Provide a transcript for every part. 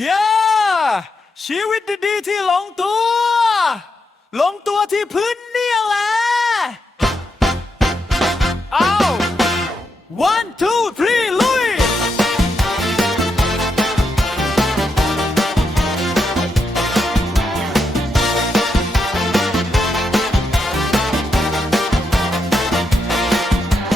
เย้ชีวิตดีๆที่หลงตัว หลงตัวที่พื้นเนี่ยแหละเอา one two three ลุย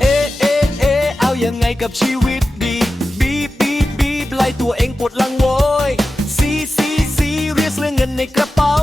เอเอเอเอายังไงกับชีวิต ตัวเองปวดหลังโวยซีซีซีเรียกเรื่องเงินในกระเป๋า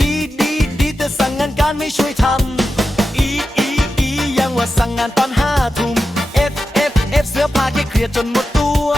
ดีดีดีแต่สั่งงานการไม่ช่วยทำอีอีอียังว่าสั่งงานตอนห้าทุ่มเอฟเอฟเอฟเสื้อผ้าแค่เครียดจนหมดตัว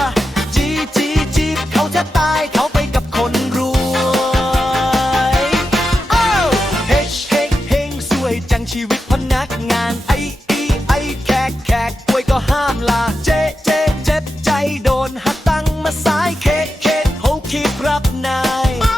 night.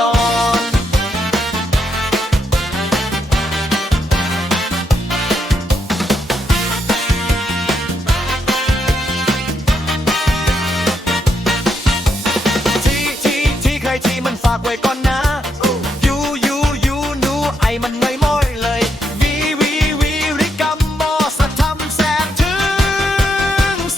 นอน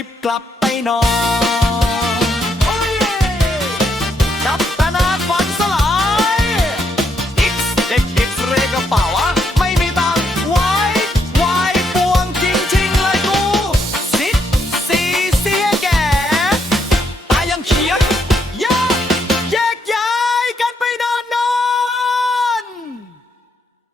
ีบกลับไปนอน